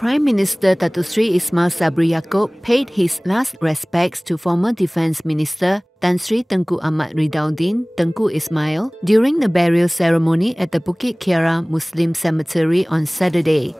Prime Minister Datuk Sri Ismail Sabri Yaakob paid his last respects to former Defence Minister Tan Sri Tengku Ahmad Ridauddin Tengku Ismail during the burial ceremony at the Bukit Kiara Muslim Cemetery on Saturday.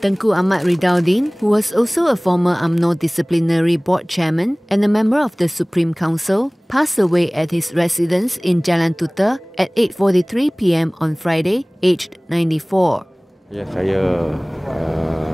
Tengku Ahmad Ridauddin, who was also a former UMNO Disciplinary Board Chairman and a member of the Supreme Council, passed away at his residence in Jalan Tuta at 8.43 p.m. on Friday, aged 94. Ya, saya uh,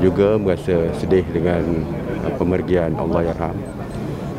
juga merasa sedih dengan uh, pemergian Allah Yarham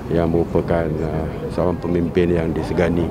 yang merupakan uh, seorang pemimpin yang disegani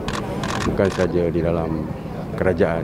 bukan saja di dalam kerajaan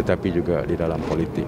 tetapi juga di dalam politik.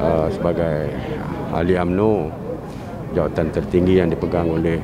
Uh, sebagai ahli UMNO jawatan tertinggi yang dipegang oleh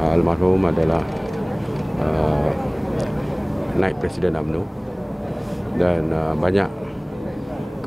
uh, almarhum adalah uh, naik presiden UMNO dan uh, banyak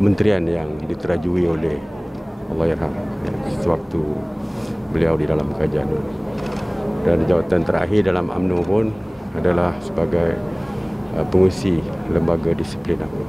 kementerian yang diterajui oleh Allah Yarham sewaktu beliau di dalam kerajaan dan jawatan terakhir dalam UMNO pun adalah sebagai uh, pengusi lembaga disiplin UMNO.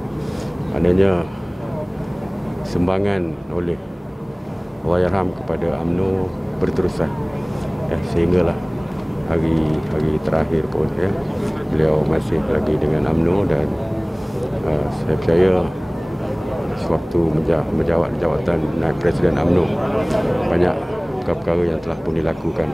Adanya sumbangan oleh Wahyarham kepada UMNO berterusan ya, sehinggalah hari hari terakhir pun ya beliau masih lagi dengan UMNO dan uh, saya percaya sewaktu menjawab jawatan naik Presiden UMNO banyak perkara-perkara yang telah pun dilakukan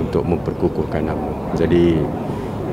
untuk memperkukuhkan UMNO. Jadi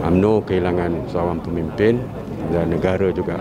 UMNO kehilangan seorang pemimpin dan negara juga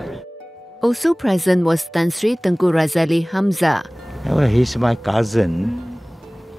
Also present was Tan Sri Tengku Razali Hamza. Well, he's my cousin.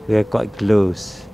We are quite close.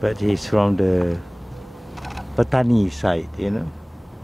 But he's from the Patani side, you know,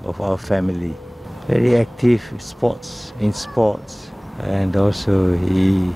of our family. Very active sports, in sports. And also he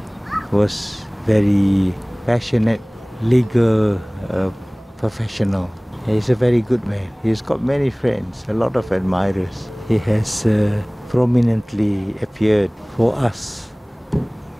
was very passionate legal uh, professional. He's a very good man. He's got many friends, a lot of admirers. He has uh, prominently appeared for us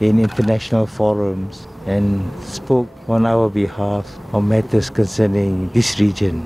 in international forums and spoke on our behalf on matters concerning this region,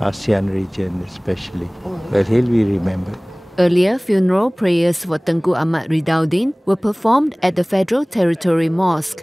ASEAN region especially. But he'll be remembered. Earlier, funeral prayers for Tengku Ahmad Ridauddin were performed at the Federal Territory Mosque.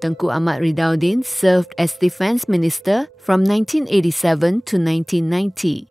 Tengku Ahmad Ridauddin served as Defence Minister from 1987 to 1990.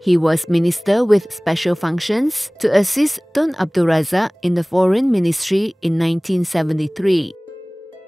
He was minister with special functions to assist Tun Abdul Razak in the Foreign Ministry in 1973.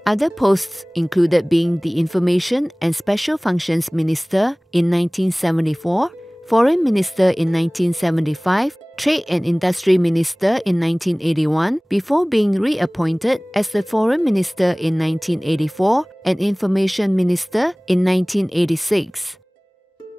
Other posts included being the Information and Special Functions Minister in 1974, Foreign Minister in 1975, Trade and Industry Minister in 1981, before being reappointed as the Foreign Minister in 1984 and Information Minister in 1986.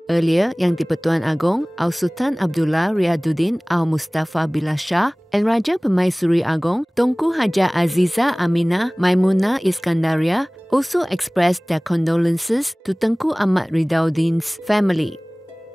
Earlier, Yang di-Pertuan Agong Al Sultan Abdullah Riaduddin Al Mustafa Billah Shah and Raja Permaisuri Agong Tunku Haja Aziza Aminah Maimuna Iskandaria also expressed their condolences to Tengku Ahmad Ridauddin's family.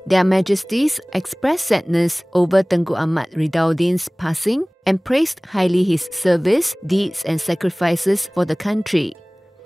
Their Majesties expressed sadness over Tengku Ahmad Ridauddin's passing and praised highly his service, deeds and sacrifices for the country.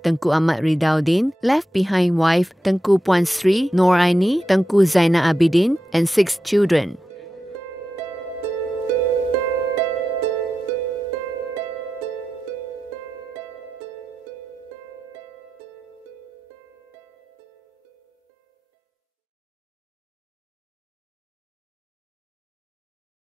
Tengku Ahmad Ridauddin left behind wife Tengku Puan Sri Noraini Tengku Zainal Abidin and six children.